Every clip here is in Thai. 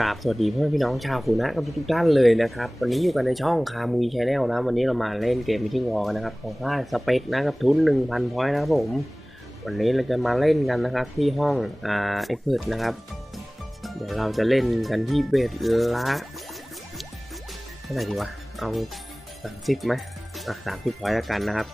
กราบสวัสดีเพื่อนพี่น้องชาวคูนะกับทุกท่านเลยนะครับวันนี้อยู่กันในช่องคามุยชาแนลนะวันนี้เรามาเล่นเกมมิทิงวอกันนะครับของค่ายสเปซนะครับทุน1,000พอยต์นะครับผม วันนี้เราจะมาเล่นกันนะครับที่ห้องอ่าเอ็กเพิร์ดนะครับ เดี๋ยวเราจะเล่นกันที่เบสละเท่าไหร่ดีวะเอา30ไหมอะ30พอยต์แล้วกันนะครับ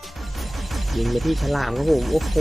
ยิงไปที่ฉลามครับผมโอ้โห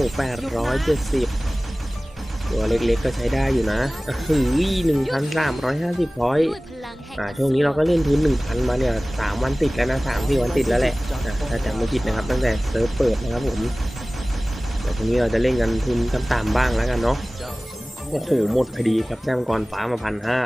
870 ตัวเล็กๆก็ใช้ได้อยู่นะหือหนึ่งพันสามร้อยห้าสิบพอยต์อ่าช่วงนี้เราก็เล่นทุนหนึ่งพันมาเนี่ยสามวันติดแล้วนะสามสี่วันติดแล้วแหละอะถ้าจำไม่ผิดนะครับ ตั้งแต่เซิร์ฟเปิดนะครับผมแต่ทีนี้เราจะเล่นกันทุนต่ำๆบ้างแล้วกันเนาะโอ้โหหมดพอดีครับได้มังกรฟ้ามาพันห้า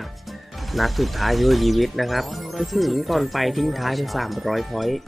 นัดสุดท้ายช่วยชีวิตนะครับถึงก่อนไปทิ้งท้ายเป็นสามร้อยพอยต์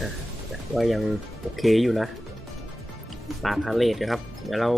อะแต่ว่ายังโอเคอยู่นะตาพาเลทนะครับ เดี๋ยวเรา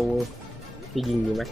จะยิงดีไหม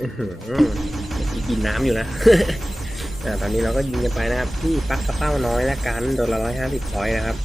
อือกินน้ำอยู่นะอ่าตอนนี้เราก็ยิงกันไปนะครับที่ปักกระเป้าน้อยและกันโดนละร้อยห้าสิบพอยนะครับ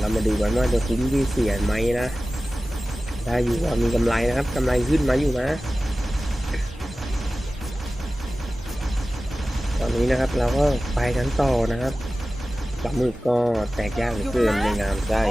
เรามาดูกันว่าจะคุ้มที่เสียไหมนะ ได้อยู่ว่ามีกำไรนะครับกำไรขึ้นมาอยู่นะ ตอนนี้นะครับเราก็ไปกันต่อนะครับปลาหมึกก็แตกยากเหลือเกินในงามไส้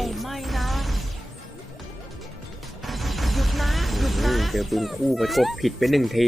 เจอปืนคู่ไปกดผิดไปหนึ่งที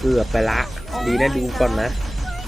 เกือบไปละ ดีนะดูก่อนนะ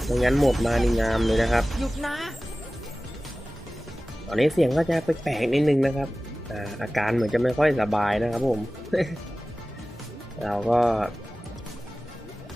ไม่งั้นหมดมาในงามเลยนะครับ หยุดนะตอนนี้เสียงก็จะแปลกๆนิดนึงนะครับอาอาการเหมือนจะไม่ค่อยสบายนะครับผม เราก็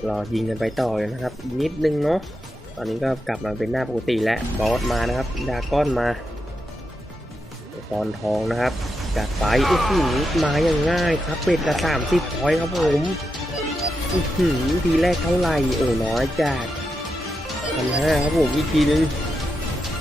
รอยิงกันไปต่อเลยนะครับ นิดนึงเนาะตอนนี้ก็กลับมาเป็นหน้าปกติแล้วบอสมานะครับดาก้อนมา ตอนทองนะครับจัดไปโอ้โหมาอย่างง่ายครับเป็ดละสามสิบพอยครับผมอือหือทีแรกเท่าไหร่โอ้น้อยจัดพันห้าครับผมอีกทีนึง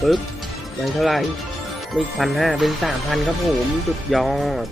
ปึ๊บได้เท่าไหร่ไม่พันห้าเป็นสามพันครับผมสุดยอด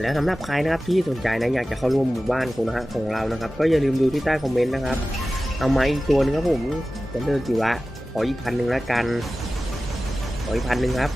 แล้วสำหรับใครนะครับที่สนใจนะอยากจะเข้าร่วมหมู่บ้านของนะฮะของเรานะครับ ก็อย่าลืมดูที่ใต้คอมเมนต์นะครับ เอาไม้อีกตัวหนึงครับผมจะเลิกอยู่ละขออีกพันหนึ่งละกันขออีกพันหนึ่งครับ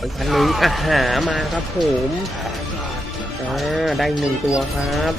ขออีกพันหนึ่งอะหามาครับผมอ่าได้หนึ่งตัวครับ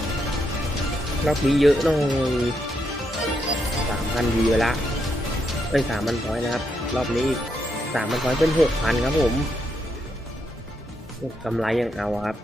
รอบนี้เยอะหน่อยสามพันวีไปละเอ้ยสามพันพอยนะครับ รอบนี้สามพันพอยเป็นหกพันครับผมกำไรยังเอาครับ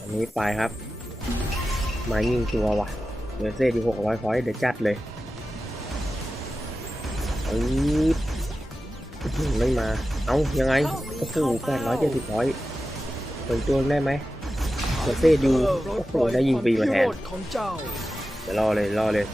อันนี้ไปครับ มายิงตัวว่ะเดี๋ยวเซตอยู่หกร้อยพอยเดี๋ยวจัดเลย อือไม่มา เอายังไง โอ้โหแปดร้อยเจ็ดสิบพอยต์เปิดตัวได้ไหมเดี๋ยวเซตอยู่โอ้โหได้ยิงฟรีมาแทนเจ้าเดี๋ยวรอเลยรอเลย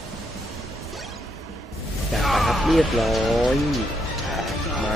จัดไปครับเรียบร้อยมา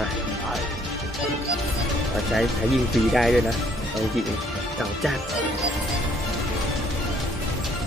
เอาใช้ใช้ยิงฟรีได้ด้วยนะเอาจริงเก่าจัด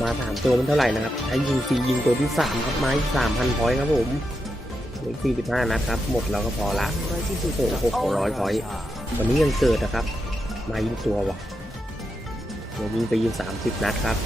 มาสามตัวมันเท่าไหร่นะครับใช้ยิงฟรียิงตัวที่สามครับไม้สามพันพอยครับผม เหลือสี่สิบห้านัดครับ หมดเราก็พอละไรที่สุดโอ้โหหกร้อยพอยต์วันนี้ยังเกิดนะครับ มายิงตัววะเดี๋ยวยิงไปยิงสามสิบนัดครับ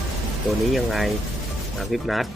ตัวนี้ยังไงสามสิบนัด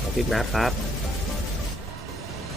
สามสิบนัดครับ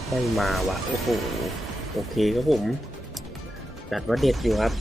ไม่มาว่ะโอ้โหโอเคครับผมจัดว่าเด็ดอยู่ครับ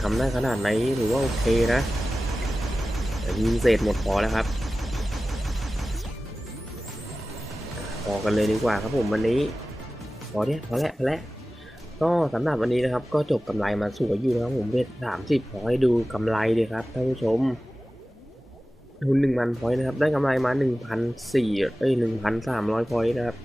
ทำได้ขนาดไหนหรือว่าโอเคนะแต่ยิงเศษหมดพอแล้วครับ พอกันเลยดีกว่าครับผมวันนี้พอเนี่ยพอแล้วพอแล้วก็สำหรับวันนี้นะครับก็จบกำไรมาสวยอยู่นะครับผมเวทสามสิบขอให้ดูกำไรเลยครับท่านผู้ชมทุนหนึ่งพันพอยนะครับได้กำไรมาหนึ่งพันสี่เอ้ยหนึ่งพันสามร้อยพอยนะครับ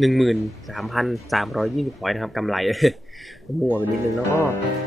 หนึ่งหมื่นสามพันสามร้อยยี่สิบพอยต์นะครับกำไรมั่วไปนิดนึงแล้วก็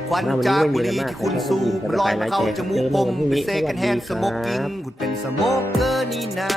ควันจากบุหรี่ที่คุณสูบมันลอยมาเข้าจมูกผมเป็นเซกันแฮนสโมกกิ้งคุณเป็นสโมกเกอร์นี่นา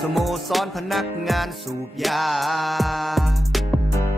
สโมสรพนักงานสูบยา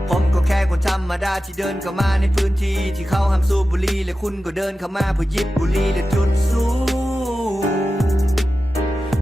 ผมก็แค่คนธรรมดาที่เดินเข้ามาในพื้นที่ที่เขาห้ามสูบบุหรี่และคุณก็เดินเข้ามาเพื่อหยิบบุหรี่และจุดสูบ